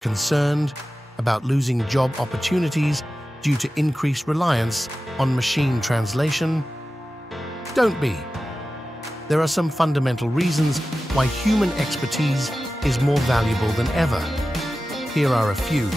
Concerned about losing job opportunities due to increased reliance on machine translation? Don't be. There are some fundamental reasons why human expertise is more valuable than ever. Here are a few.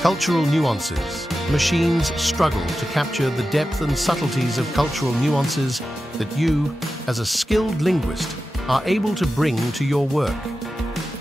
Cultural nuances. Machines struggle to capture the depth and subtleties of cultural nuances that you, as a skilled linguist, are able to bring to your work.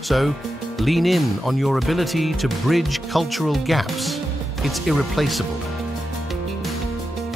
So, lean in on your ability to bridge cultural gaps. It's irreplaceable.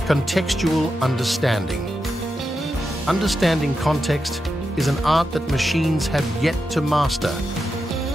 Contextual understanding. Understanding context is an art that machines have yet to master.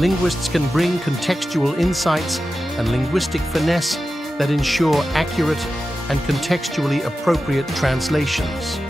Linguists can bring contextual insights and linguistic finesse that ensure accurate and contextually appropriate translations.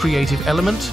Creative element.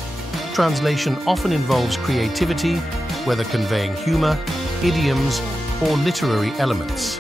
Translation often involves creativity, whether conveying humor, idioms, or literary elements.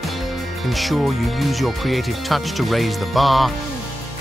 Ensure you use your creative touch to raise the bar.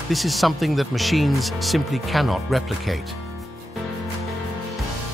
This is something that machines simply cannot replicate.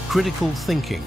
Critical thinking.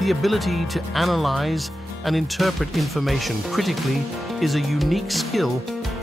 The ability to analyze and interpret information critically is a unique skill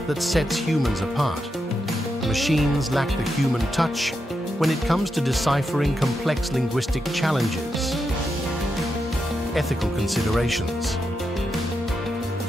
that sets humans apart. Machines lack the human touch when it comes to deciphering complex linguistic challenges ethical considerations.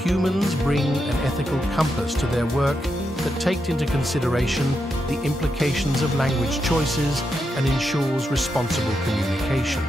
Humans bring an ethical compass to their work that takes into consideration the implications of language choices and ensures responsible communication.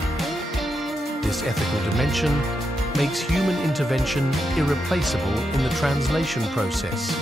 This ethical dimension makes human intervention irreplaceable in the translation process.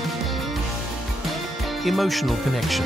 Emotional connection.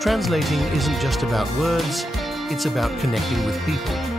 Translating isn't just about words, it's about connecting with people.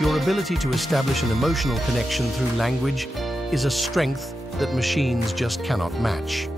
Your ability to establish an emotional connection through language is a strength that machines just cannot match.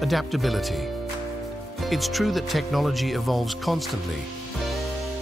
Adaptability. It's true that technology evolves constantly,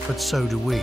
but so do we.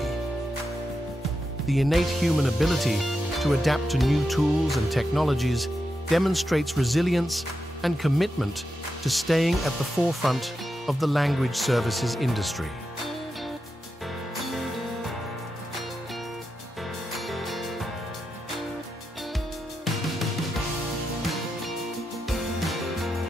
The innate human ability to adapt to new tools and technologies demonstrates resilience and commitment to staying at the forefront of the language services industry.